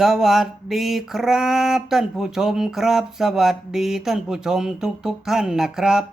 สวัสดีครับ ท่านผู้ชมครับ สวัสดีท่านผู้ชมทุกทุกๆท่านนะครับ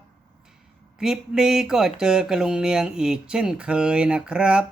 คลิปนี้ก็เจอกระลุงเนียงอีกเช่นเคยนะครับ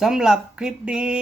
สำหรับคลิปนี้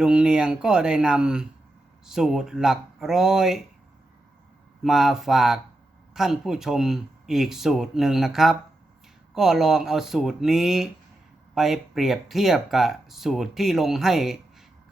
ลุงเนียงก็ได้นำสูตรหลักร้อย มาฝากท่านผู้ชมอีกสูตรหนึ่งนะครับ ก็ลองเอาสูตรนี้ไปเปรียบเทียบกับสูตรที่ลงให้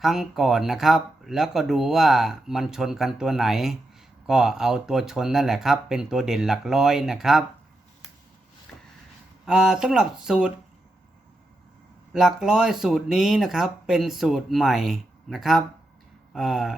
ครั้งก่อนนะครับ แล้วก็ดูว่ามันชนกันตัวไหน ก็เอาตัวชนนั่นแหละครับ เป็นตัวเด่นหลักร้อยนะครับสำหรับสูตรหลักร้อยสูตรนี้นะครับเป็นสูตรใหม่นะครับ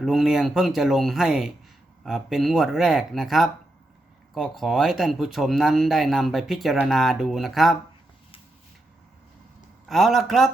ลุงเนียงเพิ่งจะลงให้เป็นงวดแรกนะครับ ก็ขอให้ท่านผู้ชมนั้นได้นำไปพิจารณาดูนะครับ เอาละครับ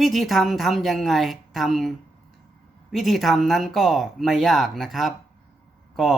วิธีทำทำยังไงทำวิธีทำนั้นก็ไม่ยากนะครับ ก็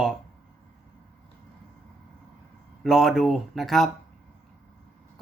รอดูนะครับ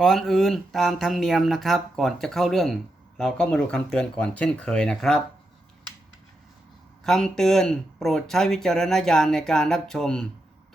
ก่อนอื่นตามธรรมเนียมนะครับ ก่อนจะเข้าเรื่อง เราก็มาดูคำเตือนก่อนเช่นเคยนะครับคำเตือนโปรดใช้วิจารณญาณในการรับชม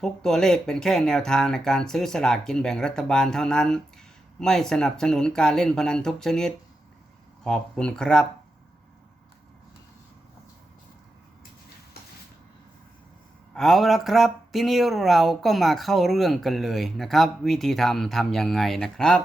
ทุกตัวเลขเป็นแค่แนวทางในการซื้อสลากกินแบ่งรัฐบาลเท่านั้น ไม่สนับสนุนการเล่นพนันทุกชนิด ขอบคุณครับ เอาละครับ ทีนี้เราก็มาเข้าเรื่องกันเลยนะครับ วิธีทำทำยังไงนะครับ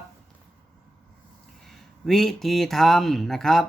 วิธีทำนะครับ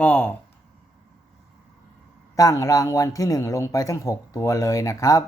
ก็ตั้งรางวัลที่ 1 ลงไปทั้ง 6 ตัวเลยนะครับ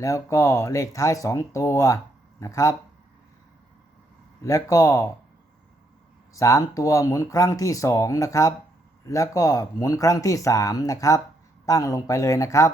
แล้วก็เลขท้าย 2 ตัวนะครับ แล้วก็ 3 ตัวหมุนครั้งที่2นะครับ แล้วก็หมุนครั้งที่3นะครับ ตั้งลงไปเลยนะครับ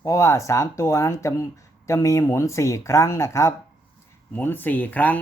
เพราะว่า 3 ตัวนั้นจะจะมีหมุน 4 ครั้งนะครับ หมุน 4 ครั้ง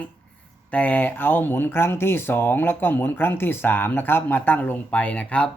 แต่เอาหมุนครั้งที่ 2 แล้วก็หมุนครั้งที่3นะครับ มาตั้งลงไปนะครับ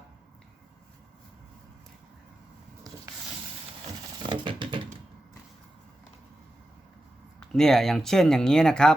เนี่ยอย่างเช่นอย่างนี้นะครับ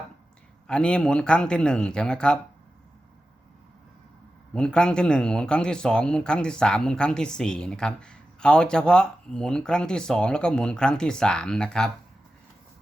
อันนี้หมุนครั้งที่หนึ่งใช่ไหมครับ หมุนครั้งที่หนึ่งหมุนครั้งที่สองหมุนครั้งที่สามหมุนครั้งที่สี่นะครับเอาเฉพาะหมุนครั้งที่สองแล้วก็หมุนครั้งที่สามนะครับ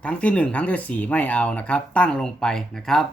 ครั้งที่หนึ่งครั้งที่สี่ไม่เอานะครับ ตั้งลงไปนะครับ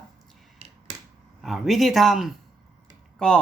วิธีทำก็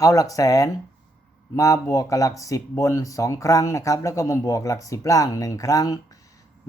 เอาหลักแสนมาบวกกับหลักสิบบนสองครั้งนะครับ แล้วก็มาบวกหลักสิบล่างหนึ่งครั้ง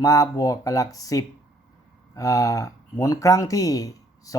มาบวกกับหลักสิบหมุนครั้งที่ส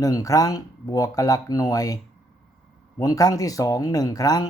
หนึ่งครั้ง บวกกับหลักหน่วย หมุนครั้งที่สองหนึ่งครั้ง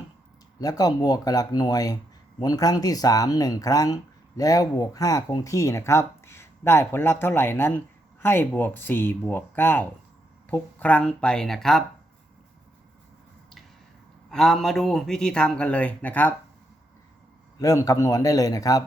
แล้วก็บวกกับหลักหน่วย หมุนครั้งที่สามหนึ่งครั้ง แล้วบวกห้าคงที่นะครับ ได้ผลลัพธ์เท่าไหร่นั้น ให้บวกสี่บวกเก้าทุกครั้งไปนะครับอามาดูวิธีทำกันเลยนะครับ เริ่มคำนวณได้เลยนะครับ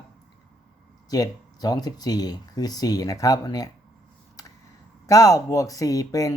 เจ็ดสองสิบสี่คือสี่นะครับอันเนี้ย เก้าบวกสี่เป็น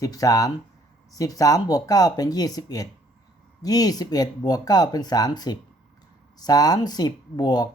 สิบสามสิบสามบวกเก้าเป็นยี่สิบเอ็ดยี่สิบเอ็ดบวกเก้าเป็นสามสิบสามสิบบวก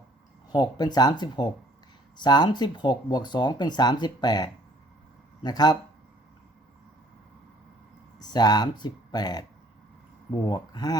หกเป็นสามสิบหกสามสิบหกบวกสองเป็นสามสิบแปดนะครับสามสิบแปดบวกห้า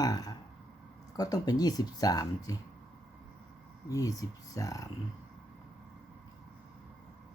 ก็ต้องเป็นยี่สิบ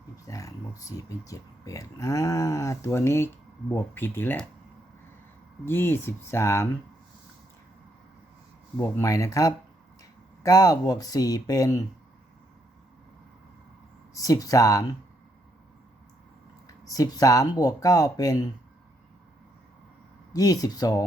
สามสิยี่สิบสามสิบสามบวกสี่เป็นเจ็ดแปดอ่าตัวนี้บวกผิดอีกแล้วยี่สิบสามบวกใหม่นะครับเก้าบวกสี่เป็นสิบสามสิบสามบวกเก้าเป็นยี่สิบสอง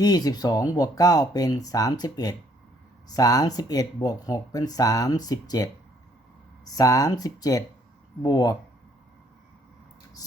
ยี่สิบสองบวกเก้าเป็นสามสิบเอ็ดสามสิบเอ็ดบวกหกเป็นสามสิบเจ็ด สามสิบเจ็ดบวก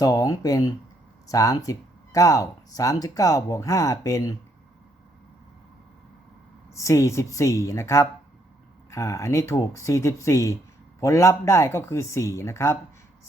สองเป็นสามสิบเก้าสามสิบเก้าบวกห้าเป็นสี่สิบสี่นะครับอ่าอันนี้ถูกสี่สิบสี่ผลลัพธ์ได้ก็คือสี่นะครับ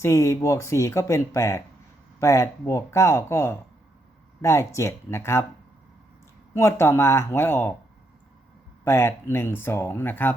สี่บวกสี่ก็เป็นแปดแปดบวกเก้าก็ได้เจ็ดนะครับ งวดต่อมาหวยออกแปดหนึ่งสองนะครับ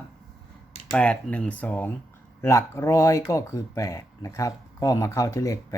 แปดหนึ่งสอง หลักร้อยก็คือ 8 นะครับ ก็มาเข้าที่เลข 8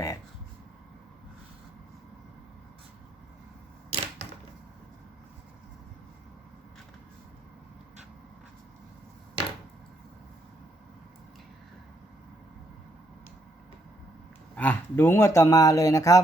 ่ะดูงวดต่อมาเลยนะครับ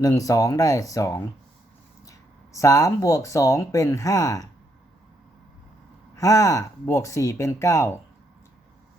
หนึ่งสองได้สสองามบวกสองเป็นห้า ห้าบวกสี่เป็นเก้า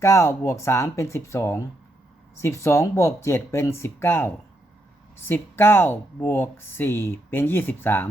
เก้าบวกสามเป็นสิบสองสิบสองบวกเจ็ดเป็นสิบเก้าสิบเก้าบวกสี่เป็นยี่สิบสาม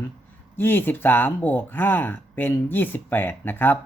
ยี่สิบสามบวกห้าเป็นยี่สิบแปดนะครับ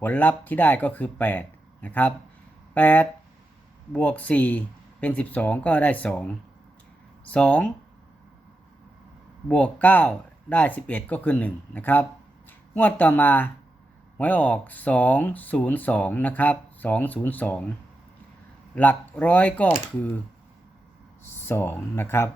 ผลลัพธ์ที่ได้ก็คือแปดนะครับแปดบวกสี่เป็นสิบสองก็ได้สองสองบวกเก้าได้สิบเอ็ดก็คือหนึ่งนะครับ งวดต่อมา หวยออกสองศูนย์สองนะครับสองศูนย์สองหลักร้อยก็คือสองนะครับ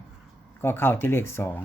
ก็เข้าที่เลขสอง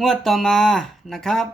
งวดต่อมานะครับ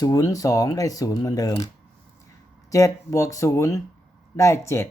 ศูนย์สองได้ศูนย์เหมือนเดิมเจ็ดบวกศูนย์ ได้เจ็ด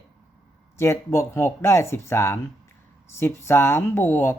เจ็ดบวกหกได้สิบสามสิบสามบวก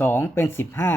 สองเป็นสิบห้า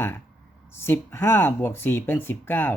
สิบห้าบวกสี่เป็นสิบเก้า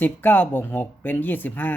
สิบเก้าบวกหกเป็นยี่สิบห้า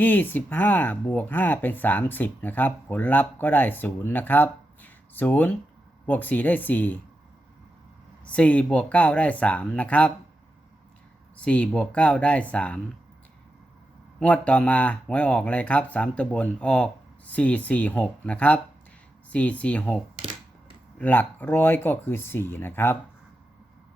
ยี่สิบห้าบวกห้าเป็นสามสิบนะครับ ผลลัพธ์ก็ได้ศูนย์นะครับศูนย์บวกสี่ได้สี่สี่บวกเก้าได้สามนะครับสี่บวกเก้าได้สาม งวดต่อมาหวยออกอะไรครับสามตัวบนออกสี่สี่หกนะครับสี่สี่หลักร้อยก็คือสี่นะครับ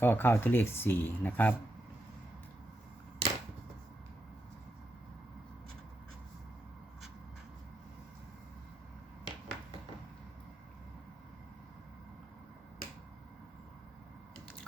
ก็เข้าที่เลขสี่นะครับ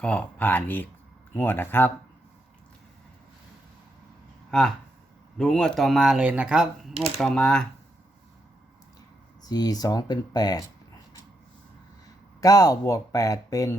ก็ผ่านอีกงวดนะครับ อะดูงวดต่อมาเลยนะครับงวดต่อมาสี่สองเป็นแปดเก้าบวกแปดเป็น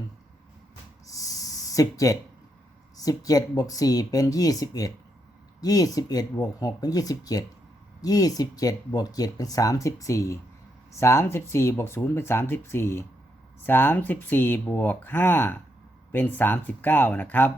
สิบเจ็ดสิบเจ็ดบวกสี่เป็นยี่สิบเอ็ดยี่สิบเอ็ดบวกหกเป็นยี่สิบเจ็ดยี่สิบเจ็ดบวกเจ็ดเป็นสามสิบสี่สามสิบสี่บวกศูนย์เป็นสามสิบสี่สามสิบสี่บวกห้าเป็นสามสิบเก้านะครับ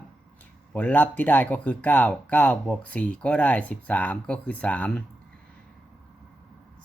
ลลัพธ์ที่ได้ก็คือ 9 9บวก4ก็ได้ 13 ก็คือ 3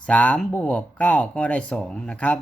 3 บวก 9 ก็ได้ 2 นะครับ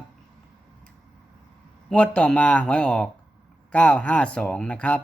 งวดต่อมาหวยออก 952 นะครับ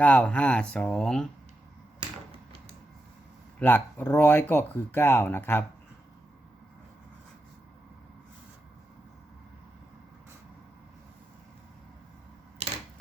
952 หลักร้อยก็คือ 9 นะครับ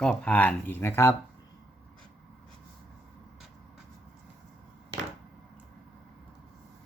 ก็ผ่านอีกนะครับ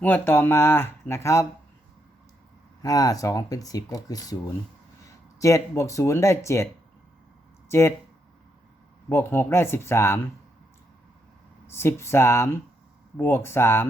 งวดต่อมานะครับห้าสองเป็นสิบก็คือศูนย์เจ็ดบวกศูนย์ได้เจ็ดเจ็ดบวกหกได้สิบสามสิบสามบวกสาม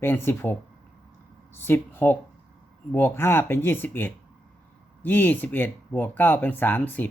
เป็นสิบหกสิบหกบวกห้าเป็นยี่สิบเอ็ดยี่สิบเอ็ดบวกเก้าเป็นสามสิบ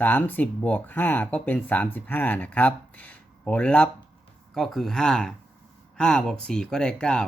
สามสิบบวกห้าก็เป็นสามสิบห้านะครับ ผลลัพธ์ก็คือห้า ห้าบวกสี่ก็ได้เก้า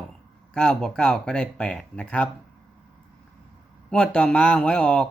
เก้าบวกเก้าก็ได้แปดนะครับ งวดต่อมาหวยออก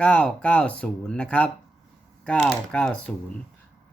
เก้าเก้าศูนย์นะครับเก้าเก้าศูนย์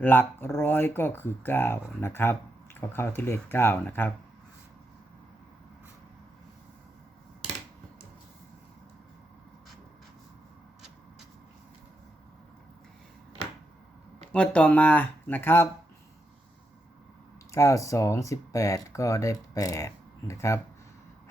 หลักร้อยก็คือเก้านะครับ ก็เข้าที่เลขเก้านะครับงวดต่อมานะครับ เก้าสองสิบแปดก็ได้แปดนะครับ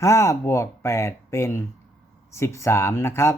ห้าบวกแปดเป็นสิบสามนะครับ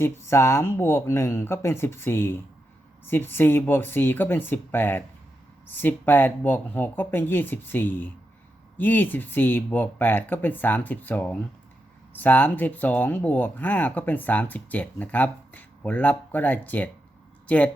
สิบสามบวกหนึ่งก็เป็นสิบสี่สิบสี่บวกสี่ก็เป็นสิบแปดสิบแปดบวกหกก็เป็นยี่สิบสี่ยี่สิบสี่บวกแปดก็เป็นสามสิบสองสามสิบสองบวกห้าก็เป็นสามสิบเจ็ดนะครับ ผลลัพธ์ก็ได้เจ็ดเจ็ด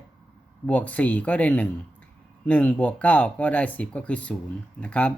บวกสี่ก็ได้หนึ่ง 1บวก9ก็ได้ 10 ก็คือ 0 นะครับ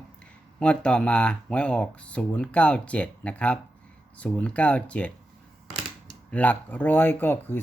งวดต่อมาหวยออก 097 นะครับ 097 หลักร้อยก็คือ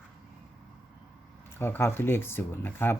0 ก็เข้าที่เลข 0 นะครับ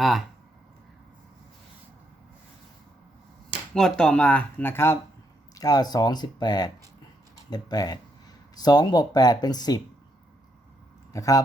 อะ งวดต่อมานะครับเก้าสองสิบแปดได้แปดสองบวกแปดเป็นสิบนะครับ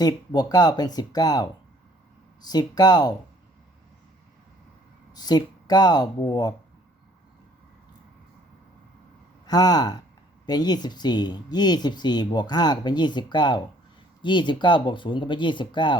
สิบบวกเก้าเป็นสิบเก้าสิบเก้าสิบเก้าบวกห้าเป็นยี่สิบสี่ยี่สิบสี่บวกห้าก็เป็นยี่สิบเก้ายี่สิบเก้าบวกศูนย์ก็เป็นยี่สิบเก้า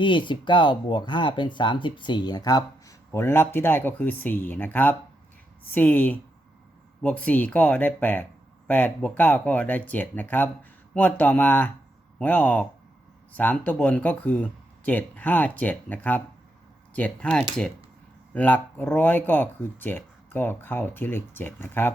ยี่สิบเก้าบวกห้าเป็นสามสิบสี่นะครับ ผลลัพธ์ที่ได้ก็คือสี่นะครับสี่บวกสี่ก็ได้แปดแปดบวกเก้าก็ได้เจ็ดนะครับ งวดต่อมาหวยออกสามตัวบนก็คือเจ็ดห้าเจ็ดนะครับเจ็ดห้าเจ็ดหลักร้อยก็คือเจ็ดก็เข้าที่เลขเจ็ดนะครับ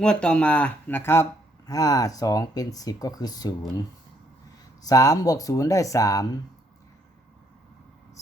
งวดต่อมานะครับห้าสองเป็นสิบก็คือศูนย์สามบวกศูนย์ได้สาม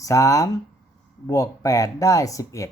สามบวกแปดได้สิบเอ็ด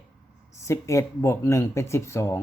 สิบเอ็ดบวกหนึ่งเป็นสิบสอง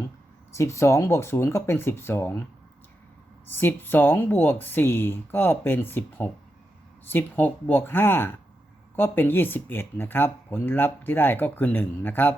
สิบสองบวกศูนย์ก็เป็นสิบสองสิบสองบวกสี่ก็เป็นสิบหกสิบหกบวกห้าก็เป็นยี่สิบเอ็ดนะครับ ผลลัพธ์ที่ได้ก็คือหนึ่งนะครับ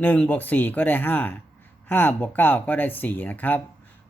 หนึ่งบวกสี่ก็ได้ห้า ห้าบวกเก้าก็ได้สี่นะครับ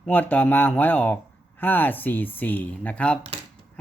งวดต่อมาหวยออกห้าสี่สี่นะครับ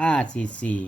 ห้าสี่สี่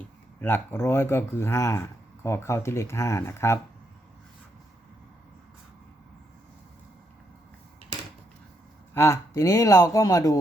หลักร้อยก็คือห้าก็เข้าที่เลขห้านะครับ อะ ทีนี้เราก็มาดู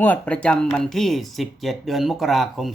งวดประจำวันที่ 17 เดือนมกราคม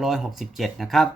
2567 นะครับ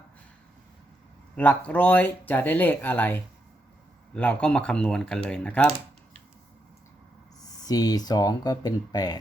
หลักร้อยจะได้เลขอะไรเราก็มาคำนวณกันเลยนะครับ สี่สองก็เป็นแปด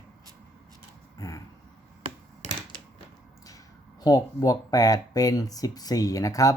หกบวกแปดเป็นสิบสี่นะครับ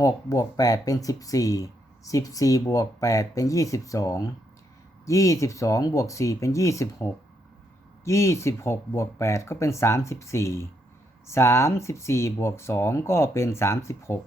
หกบวกแปดเป็นสิบสี่สิบสี่บวกแปดเป็นยี่สิบสองยี่สิบสองบวกสี่เป็นยี่สิบหกยี่สิบหกบวกแปดก็เป็นสามสิบสี่สามสิบสี่บวกสองก็เป็นสามสิบหก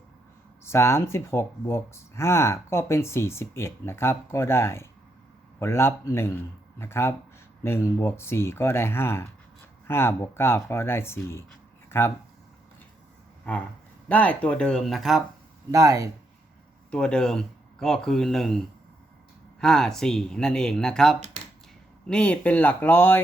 36 บวก 5 ก็เป็น 41 นะครับ ก็ได้ผลลัพธ์ 1 นะครับ 1 บวก 4 ก็ได้ 5 5 บวก 9 ก็ได้ 4 นะครับ ได้ตัวเดิมนะครับ ได้ตัวเดิมก็คือ 1 5 4 นั่นเองนะครับ นี่เป็นหลักร้อย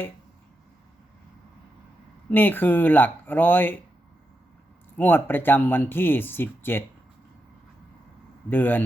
นี่คือหลักร้อยงวดประจำวันที่ 17 เดือน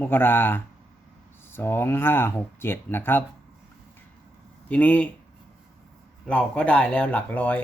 มกราสองห้าหกเจ็ดนะครับ ทีนี้เราก็ได้แล้วหลักร้อย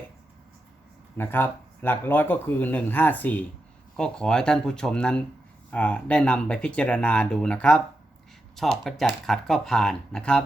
นะครับ หลักร้อยก็คือหนึ่งห้าสี่ก็ขอให้ท่านผู้ชมนั้นได้นำไปพิจารณาดูนะครับ ชอบก็จัดขัดก็ผ่านนะครับ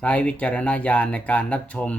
ใช้วิจารณญาณในการรับชม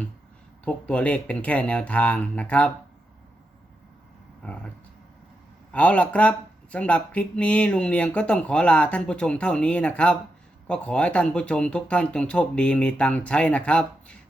ทุกตัวเลขเป็นแค่แนวทางนะครับ เอาล่ะครับ สำหรับคลิปนี้ลุงเนียงก็ต้องขอลาท่านผู้ชมเท่านี้นะครับ ก็ขอให้ท่านผู้ชมทุกท่านจงโชคดีมีตังใช้นะครับ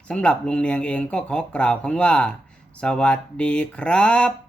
สำหรับลุงเนียงเองก็ขอกล่าวคำว่า สวัสดีครับ